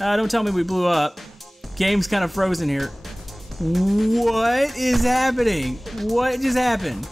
Uh, don't tell me we blew up. Game's kind of frozen here. What is happening? What just happened?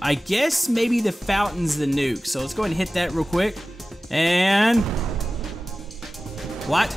I guess maybe the fountain's the nuke. So let's go ahead and hit that real quick. And... What?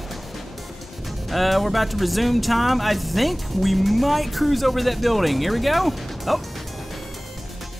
Uh, we're about to resume time. I think we might cruise over that building. Here we go. Oh.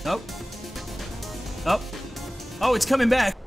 Oh. Oh. Oh, it's coming back.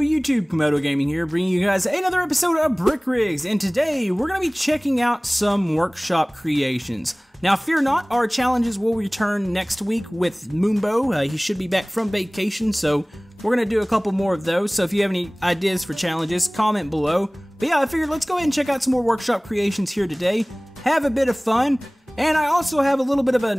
YouTube, Camodo Gaming here, bringing you guys another episode of Brick Rigs, and today we're going to be checking out some workshop creations. Now fear not, our challenges will return next week with Moonbo, uh, he should be back from vacation, so we're going to do a couple more of those, so if you have any ideas for challenges, comment below. But yeah, I figured let's go ahead and check out some more workshop creations here today, have a bit of fun, and I also have a little bit of an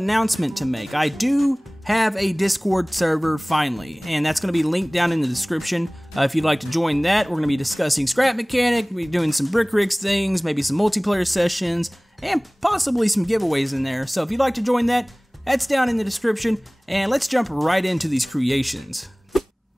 announcement to make. I do have a Discord server finally, and that's going to be linked down in the description. Uh, if you'd like to join that, we're going to be discussing scrap mechanic, we're doing some brick rigs things, maybe some multiplayer sessions, and possibly some giveaways in there. So if you'd like to join that, that's down in the description, and let's jump right into these creations.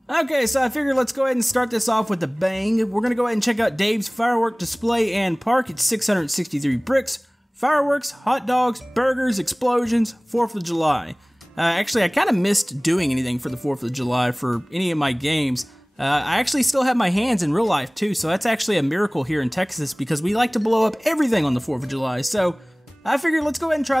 Okay, so I figured let's go ahead and start this off with a bang. We're going to go ahead and check out Dave's firework display and park. It's 663 bricks, fireworks, hot dogs, burgers, explosions, 4th of July. Uh, actually, I kind of missed doing anything for the 4th of July for any of my games. Uh, I actually still have my hands in real life too, so that's actually a miracle here in Texas because we like to blow up everything on the 4th of July. So I figured let's go ahead and try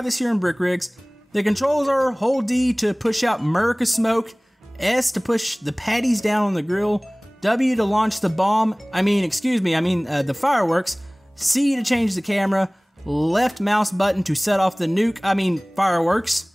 this here in Brick Rigs. The controls are hold D to push out America smoke, S to push the patties down on the grill, W to launch the bomb, I mean, excuse me, I mean uh, the fireworks, C to change the camera, left mouse button to set off the nuke, I mean fireworks,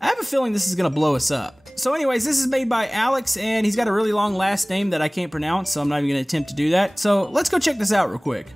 I have a feeling this is gonna blow us up. So anyways, this is made by Alex, and he's got a really long last name that I can't pronounce, so I'm not even gonna attempt to do that. So let's go check this out real quick.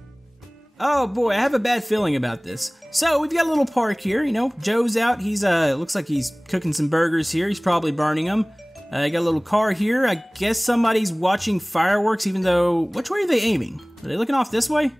Oh boy, I have a bad feeling about this. So we've got a little park here, you know, Joe's out, he's, uh, looks like he's cooking some burgers here, he's probably burning them. I uh, got a little car here, I guess somebody's watching fireworks, even though, which way are they aiming? Are they looking off this way?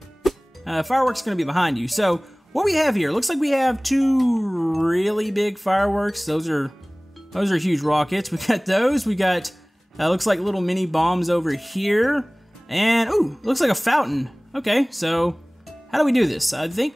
Uh, fireworks gonna be behind you, so what we have here, looks like we have two really big fireworks. Those are those are huge rockets. We got those. We got uh, looks like little mini bombs over here. And oh, looks like a fountain. Okay, so how do we do this? I think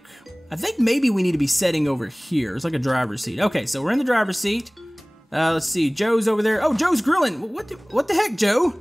I think maybe we need to be setting over here. It's like a driver's seat. Okay, so we're in the driver's seat. Uh, let's see, Joe's over there. Oh, Joe's grilling. What the, what the heck, Joe?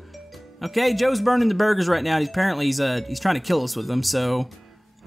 Okay, Joe's burning the burgers right now. He's apparently he's uh he's trying to kill us with them. So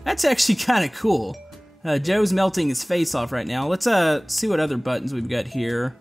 that's actually kind of cool. Uh, Joe's melting his face off right now. Let's uh see what other buttons we've got here.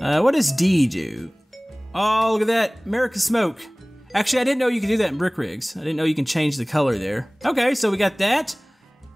Uh, what does D do? Oh, look at that. America Smoke. Actually, I didn't know you could do that in Brick Rigs. I didn't know you can change the color there. Okay, so we got that.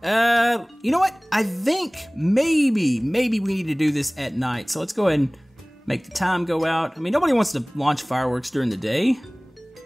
Uh, you know what? I think maybe, maybe we need to do this at night. So let's go ahead and make the time go out. I mean, nobody wants to launch fireworks during the day.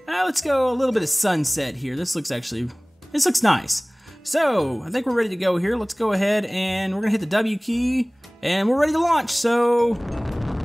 Uh, let's go a little bit of sunset here. This looks actually, this looks nice. So, I think we're ready to go here. Let's go ahead and we're gonna hit the W key and we're ready to launch. So,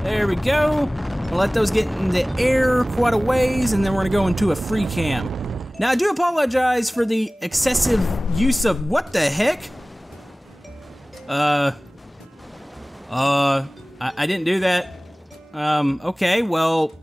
there we go. We'll let those get in the air quite a ways and then we're gonna go into a free cam. Now, I do apologize for the excessive use of, what the heck? Uh, uh, I, I didn't do that. Um, okay, well,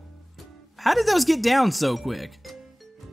how did those get down so quick?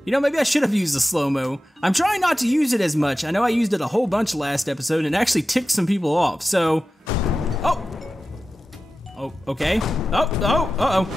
You know, maybe I should have used the slow-mo. I'm trying not to use it as much. I know I used it a whole bunch last episode and actually ticked some people off, so... Oh! Okay. Oh, oh, uh-oh.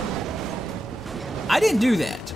I didn't do that.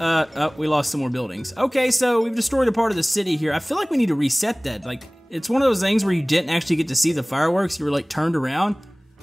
Uh, oh, we lost some more buildings. Okay, so we've destroyed a part of the city here. I feel like we need to reset that. Like, it's one of those things where you didn't actually get to see the fireworks. You were, like, turned around.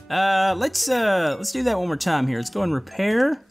Uh, let's, uh, let's do that one more time here. Let's go and repair.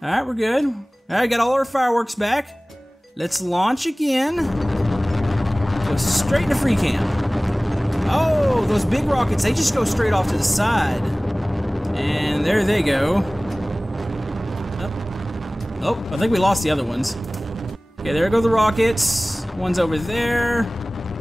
All right, we're good. Alright, got all our fireworks back. Let's launch again. Go straight into free cam. Those big rockets, they just go straight off to the side. And there they go. Oh, oh I think we lost the other ones. Okay, there go the rockets. One's over there.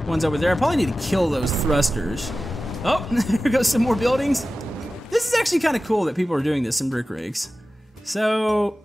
One's over there. I probably need to kill those thrusters. Oh, there goes some more buildings. This is actually kind of cool that people are doing this in brick rigs. So,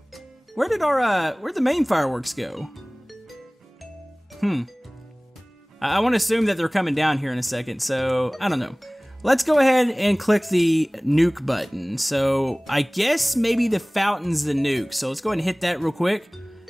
where did our, uh, where'd the main fireworks go? Hmm. I, want to assume that they're coming down here in a second, so I don't know. let's go ahead and click the nuke button. So I guess maybe the fountain's the nuke. So let's go ahead and hit that real quick.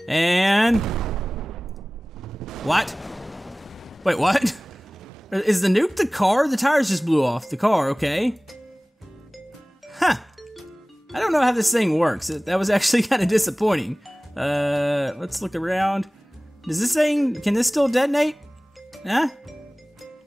And... What? Wait, what? Is the nuke the car? The tires just blew off the car, okay. Huh. I don't know how this thing works. That was actually kind of disappointing. Uh, let's look around. Does this thing, can this still detonate? Huh?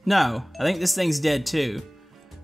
No, I think this thing's dead too.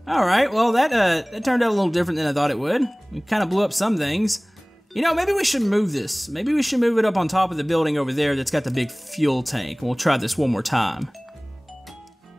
All right, well that uh, that turned out a little different than I thought it would. We kind of blew up some things. You know, maybe we should move this. Maybe we should move it up on top of the building over there that's got the big fuel tank. We'll try this one more time.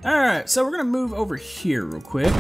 All right, so we're gonna move over here real quick.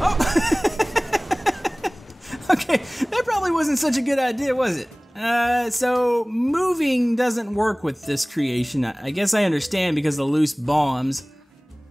Oh! okay, that probably wasn't such a good idea, was it? Uh, so moving doesn't work with this creation. I guess I understand because of the loose bombs.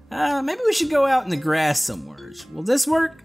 Uh, maybe we should go out in the grass somewhere. Will this work?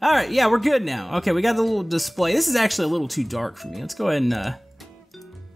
Alright, yeah, we're good now. Okay, we got the little display. This is actually a little too dark for me. Let's go ahead and uh,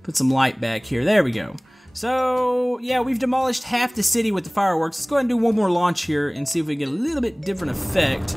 put some light back here. There we go. So, yeah, we've demolished half the city with the fireworks. Let's go ahead and do one more launch here and see if we get a little bit different effect.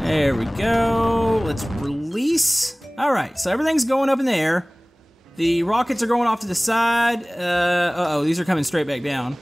There we go. Let's release. Alright, so everything's going up in the air. The rockets are going off to the side. Uh, uh oh these are coming straight back down.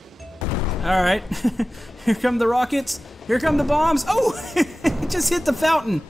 Alright. Here come the rockets. Here come the bombs. Oh! it just hit the fountain.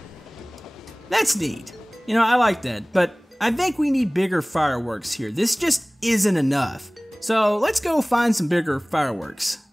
That's neat. You know, I like that. But I think we need bigger fireworks here. This just isn't enough. So let's go find some bigger fireworks.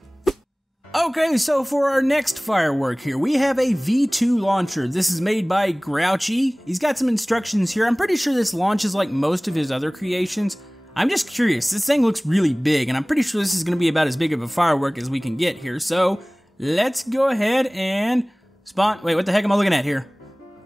Okay, so for our next firework here, we have a V2 launcher. This is made by Grouchy. He's got some instructions here. I'm pretty sure this launches like most of his other creations. I'm just curious, this thing looks really big, and I'm pretty sure this is going to be about as big of a firework as we can get here, so let's go ahead and spawn- wait, what the heck am I looking at here?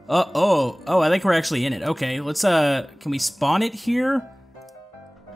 Uh, oh, oh, I think we're actually in it. Okay, let's, uh, can we spawn it here?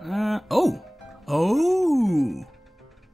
Uh, oh, oh,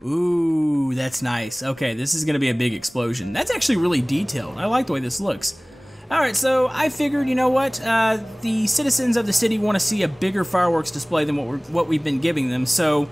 ooh, that's nice. Okay, this is going to be a big explosion. That's actually really detailed. I like the way this looks. Alright, so I figured, you know what, uh, the citizens of the city want to see a bigger fireworks display than what, we're, what we've been giving them, so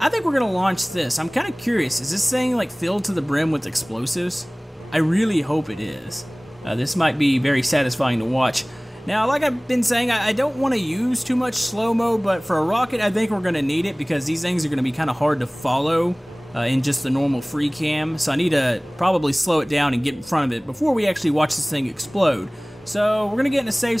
I think we're going to launch this. I'm kind of curious, is this thing like filled to the brim with explosives? I really hope it is. Uh, this might be very satisfying to watch. Now, like I've been saying, I, I don't want to use too much slow-mo, but for a rocket, I think we're going to need it because these things are going to be kind of hard to follow uh, in just the normal free cam, so I need to probably slow it down and get in front of it before we actually watch this thing explode. So we're going to get in a safe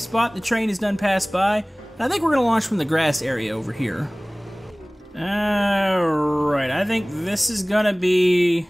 spot, the train is done passed by, I think we're going to launch from the grass area over here. Alright, I think this is going to be...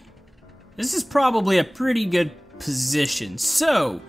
This is probably a pretty good position. So,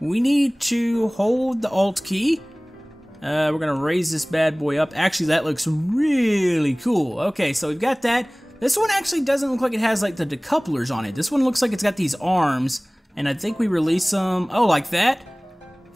we need to hold the Alt key. Uh, we're going to raise this bad boy up. Actually, that looks really cool. Okay, so we've got that. This one actually doesn't look like it has like the decouplers on it. This one looks like it's got these arms, and I think we release them. Oh, like that?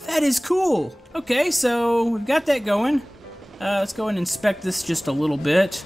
That is cool. Okay, so we've got that going. Uh, let's go and inspect this just a little bit.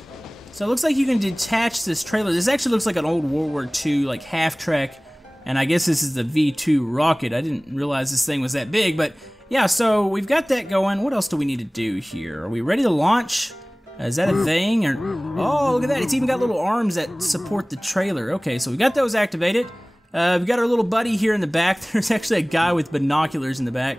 So it looks like you can detach this trailer. This actually looks like an old World War II like half track, and I guess this is the V2 rocket. I didn't realize this thing was that big, but yeah, so we've got that going. What else do we need to do here? Are we ready to launch? Is that a thing? Or oh, look at that! It's even got little arms that support the trailer. Okay, so we got those activated. Uh, we've got our little buddy here in the back. There's actually a guy with binoculars in the back.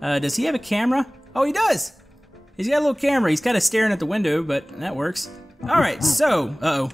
Uh, does he have a camera? Oh, he does. He's got a little camera. He's kind of staring at the window, but that works. All right, so uh oh. All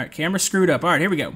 right, camera screwed up. All right, here we go.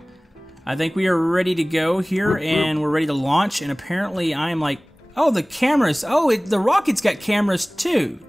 I think we are ready to go here, and we're ready to launch. And apparently, I am like, oh, the cameras. Oh, it, the rocket's got cameras too.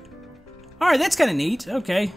All right, that's kind of neat. Okay,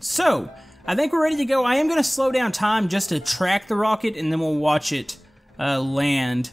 so, I think we're ready to go. I am going to slow down time just to track the rocket, and then we'll watch it uh, land.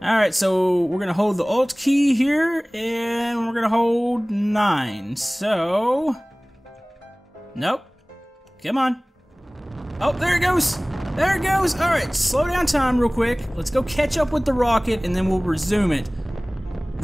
Alright, so we're going to hold the Alt key here, and we're going to hold 9. So... Nope. Come on. Oh, there it goes! There it goes! Alright, slow down time real quick. Let's go catch up with the rocket, and then we'll resume it.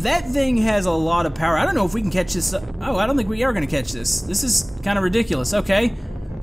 That thing has a lot of power. I don't know if we can catch this. Oh, I don't think we are going to catch this. This is kind of ridiculous. Okay.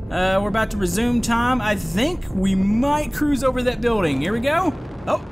Uh, we're about to resume time. I think we might cruise over that building. Here we go. Oh.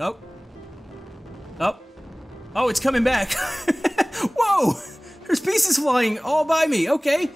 Oh. Oh. Oh, it's coming back. Whoa! There's pieces flying all by me. Okay.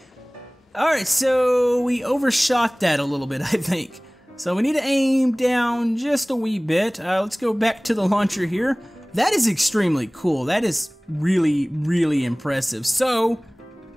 All right, so we overshot that a little bit, I think. So we need to aim down just a wee bit. Uh, let's go back to the launcher here. That is extremely cool. That is really, really impressive. So,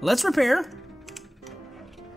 let's repair.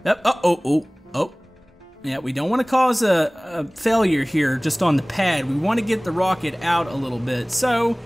Uh oh, oh, oh. Yeah, we don't want to cause a, a failure here just on the pad. We want to get the rocket out a little bit. So,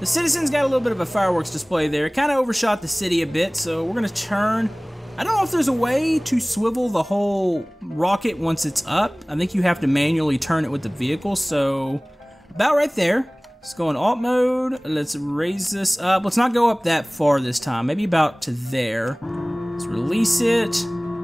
the citizens got a little bit of a fireworks display there. It kind of overshot the city a bit, so we're going to turn. I don't know if there's a way to swivel the whole rocket once it's up. I think you have to manually turn it with the vehicle, so about right there. Let's go in alt mode. Let's raise this up. Let's not go up that far this time. Maybe about to there. Let's release it.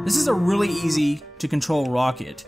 This is a really easy to control rocket.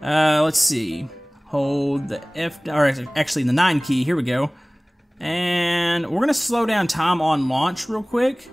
Uh, let's see. Hold the F, or actually the 9 key. Here we go. And we're going to slow down time on launch real quick.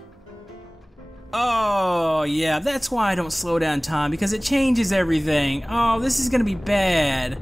Oh, yeah, that's why I don't slow down time, because it changes everything. Oh, this is gonna be bad.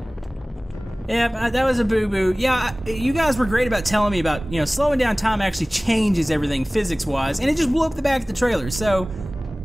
Yeah, uh, that was a boo-boo. Yeah, you guys were great about telling me about, you know, slowing down time actually changes everything physics-wise, and it just blew up the back of the trailer, so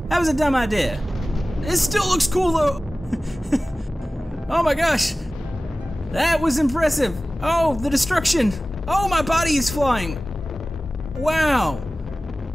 that was a dumb idea. It still looks cool, though. oh my gosh. That was impressive. Oh, the destruction. Oh, my body is flying. Wow.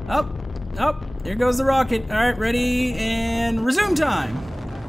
Up, up, there goes the rocket. All right, ready and resume time.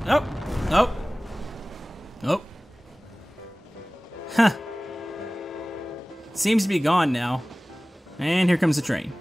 Oh, oh, oh. Huh. Seems to be gone now. And here comes the train.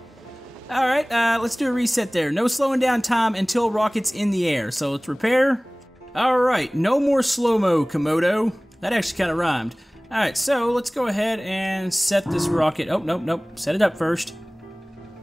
All right, uh, let's do a reset there. No slowing down time until rocket's in the air. So let's repair. All right, no more slow-mo, Camodo. That actually kind of rhymed. All right, so let's go ahead and set this rocket. Oh, nope, nope. Set it up first.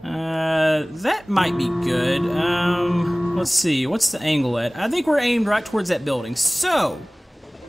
Uh, that might be good. Um, let's see, what's the angle at? I think we're aimed right towards that building. So,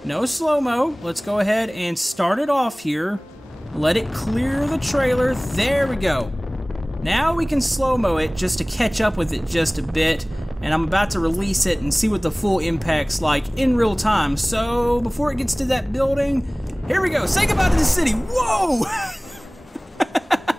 no slow-mo. Let's go ahead and start it off here. Let it clear the trailer. There we go. Now we can slow-mo it just to catch up with it just a bit. And I'm about to release it and see what the full impact's like in real time. So, before it gets to that building, here we go. Say goodbye to the city. Whoa!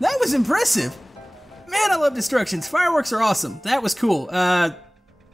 That was impressive. Man, I love destructions. Fireworks are awesome. That was cool. Uh,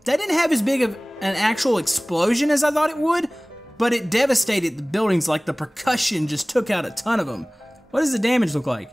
that didn't have as big of an actual explosion as I thought it would, but it devastated the buildings like the percussion just took out a ton of them. What does the damage look like?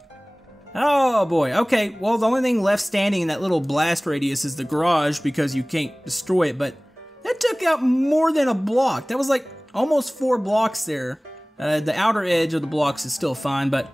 Oh boy, okay, well the only thing left standing in that little blast radius is the garage because you can't destroy it, but that took out more than a block. That was like almost four blocks there. Uh, the outer edge of the blocks is still fine, but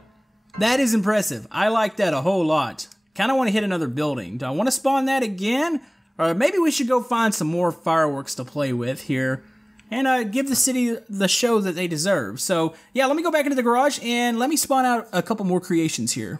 that is impressive. I like that a whole lot. Kind of want to hit another building. Do I want to spawn that again? Or maybe we should go find some more fireworks to play with here and uh, give the city the show that they deserve. So yeah, let me go back into the garage and let me spawn out a couple more creations here.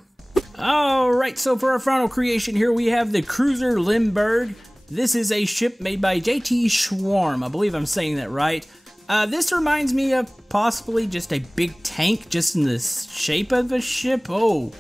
Alright, so for our final creation here, we have the Cruiser Limburg. This is a ship made by JT Schwarm. I believe I'm saying that right. Uh, this reminds me of possibly just a big tank just in the shape of a ship. Oh.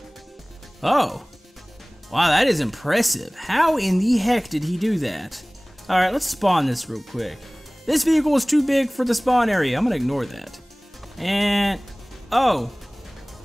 Oh. Wow, that is impressive. How in the heck did he do that? Alright, let's spawn this real quick. This vehicle is too big for the spawn area. I'm gonna ignore that. And... Oh.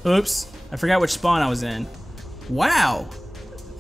Oops. I forgot which spawn I was in. Wow.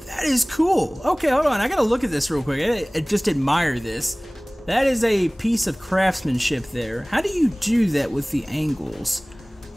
That is cool. Okay, hold on. I gotta look at this real quick. I, I just admire this. That is a piece of craftsmanship there. How do you do that with the angles?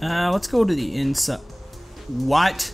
Uh, let's go to the inside. What?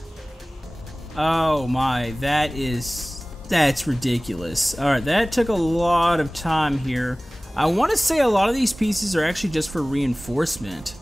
Oh my, that is... That's ridiculous. Alright, that took a lot of time here. I want to say a lot of these pieces are actually just for reinforcement.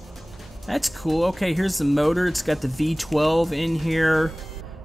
That's cool. Okay, here's the motor. It's got the V12 in here.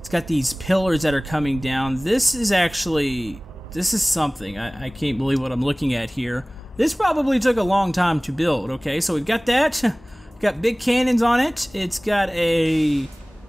It's got these pillars that are coming down. This is actually this is something. I, I can't believe what I'm looking at here. This probably took a long time to build, okay? So we've got that. got big cannons on it. It's got a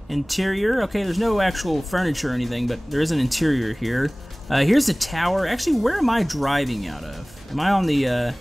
interior. Okay, there's no actual furniture or anything, but there is an interior here. Uh, here's the tower. Actually, where am I driving out of? Am I on the, uh,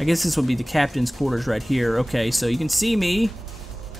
I guess this would be the captain's quarters right here. Okay, so you can see me.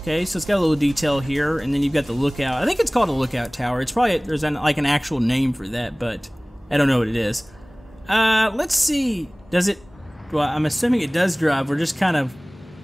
Okay, so it's got a little detail here, and then you've got the lookout. I think it's called a lookout tower. It's probably, there's an, like an actual name for that, but I don't know what it is. Uh, let's see. Does it... Well, I'm assuming it does drive. We're just kind of...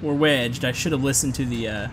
We're wedged. I should have listened to the, uh,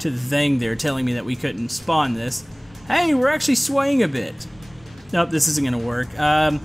to the thing there telling me that we couldn't spawn this. Hey, we're actually swaying a bit. Nope, this isn't to work. Um,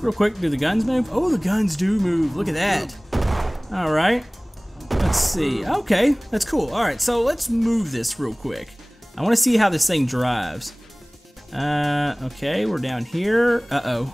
real quick, do the guns move? Oh, the guns do move. Look at that. All right. Let's see. Okay, that's cool. All right, so let's move this real quick. I want to see how this thing drives. Uh, okay, we're down here. Uh-oh.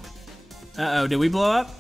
Uh-oh, did we blow up?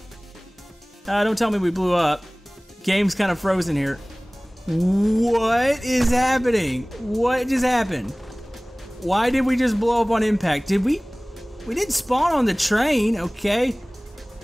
Uh, don't tell me we blew up. Game's kind of frozen here. What is happening? What just happened? Why did we just blow up on impact? Did we? We didn't spawn on the train, okay.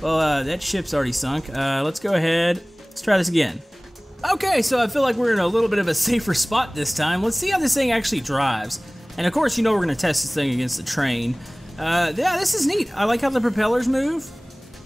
Well, uh, that ship's already sunk. Uh, let's go ahead. Let's try this again. Okay, so I feel like we're in a little bit of a safer spot this time. Let's see how this thing actually drives. And of course, you know we're going to test this thing against the train. Uh, yeah, this is neat. I like how the propellers move.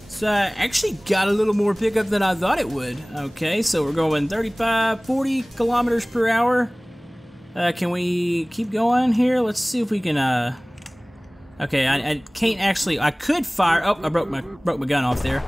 So I actually got a little more pickup than I thought it would. Okay, so we're going 35, 40 kilometers per hour. Uh, can we keep going here? Let's see if we can, uh... Okay, I, I can't actually... I could fire... Oh, I broke my broke my gun off there.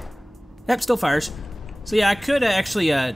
Yep, still fires. So yeah, I could uh, actually, uh,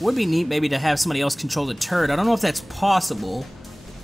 would be neat maybe to have somebody else control the turret. I don't know if that's possible.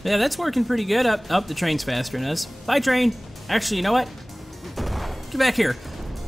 Yeah, that's working pretty good. Up, up the train's faster than us. Bye, train. Actually, you know what? Get back here.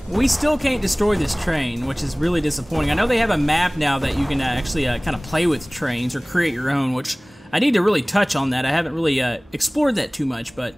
We still can't destroy this train, which is really disappointing. I know they have a map now that you can uh, actually uh, kind of play with trains or create your own, which I need to really touch on that. I haven't really uh, explored that too much, but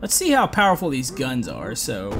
let's see how powerful these guns are. So,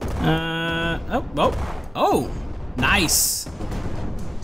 uh, oh, oh, oh, nice.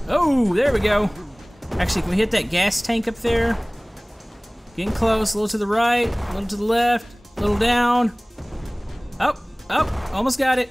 Oh, there we go. Actually, can we hit that gas tank up there? Getting close, a little to the right, a little to the left, a little down. Oh, oh, almost got it.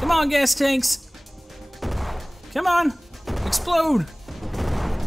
Come on, gas tanks. Come on, explode.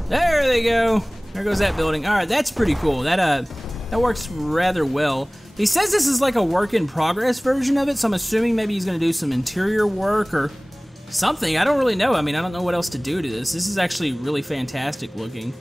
There they go. There goes that building. All right, that's pretty cool. That uh, that works rather well. He says this is like a work in progress version of it, so I'm assuming maybe he's gonna do some interior work or something. I don't really know. I mean, I don't know what else to do to this. This is actually really fantastic looking.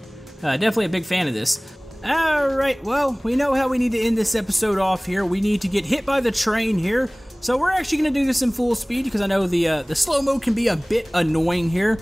Uh, definitely a big fan of this. Alright, well, we know how we need to end this episode off here. We need to get hit by the train here. So we're actually going to do this in full speed because I know the uh, the slow-mo can be a bit annoying here.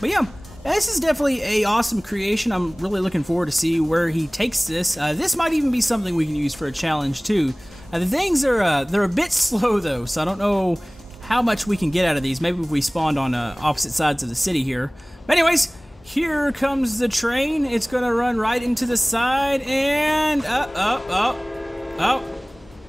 But yeah, this is definitely a awesome creation. I'm really looking forward to see where he takes this. Uh, this might even be something we can use for a challenge too. Uh, the things are uh, they're a bit slow though, so I don't know how much we can get out of these. Maybe if we spawned on uh, opposite sides of the city here. But anyways, here comes the train. It's gonna run right into the side and uh, oh, oh, oh,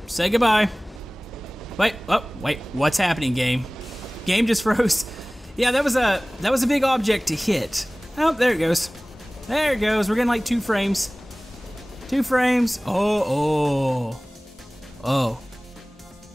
say goodbye. Wait, oh, wait, what's happening, game? Game just froze. Yeah, that was a that was a big object to hit. Oh, there it goes. There it goes. We're getting like two frames. Two frames. Oh, oh, oh,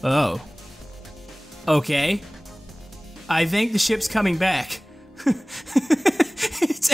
oh. Okay. I think the ship's coming back.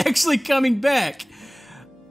actually coming back.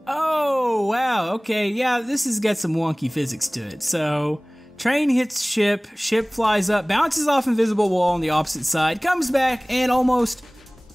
Oh, wow. Okay, yeah, this has got some wonky physics to it. So, train hits ship, ship flies up, bounces off invisible wall on the opposite side, comes back, and almost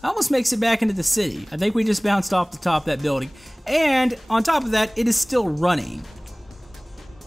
almost makes it back into the city. I think we just bounced off the top of that building. And on top of that, it is still running.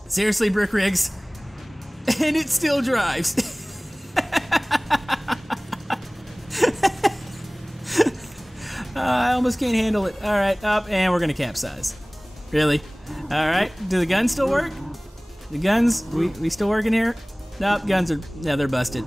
Seriously, Brick Rigs? And it still drives. I almost can't handle it. All right, up, and we're gonna capsize. Really? All right, do the guns still work? The guns, we, we still working here? Nope, guns are, yeah, they're busted.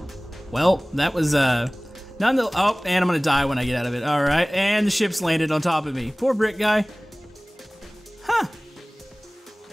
Well, that was, uh, none the, oh, and I'm gonna die when I get out of it. All right, and the ship's landed on top of me. Poor brick guy. Huh.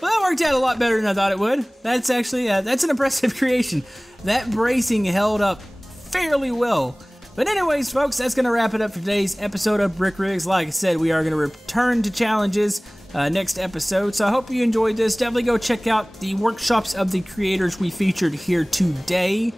Well, that worked out a lot better than I thought it would. That's actually, uh, that's an impressive creation. That bracing held up fairly well. But anyways, folks, that's going to wrap it up for today's episode of Brick Rigs. Like I said, we are going to return to challenges uh, next episode. So I hope you enjoyed this. Definitely go check out the workshops of the creators we featured here today.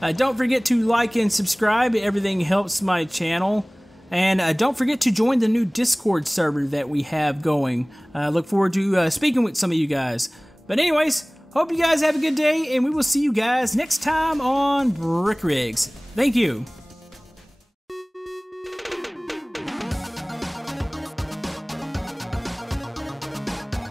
Uh, don't forget to like and subscribe. Everything helps my channel. And uh, don't forget to join the new Discord server that we have going. I look forward to uh, speaking with some of you guys. But anyways, hope you guys have a good day, and we will see you guys next time on Brick Rigs. Thank you.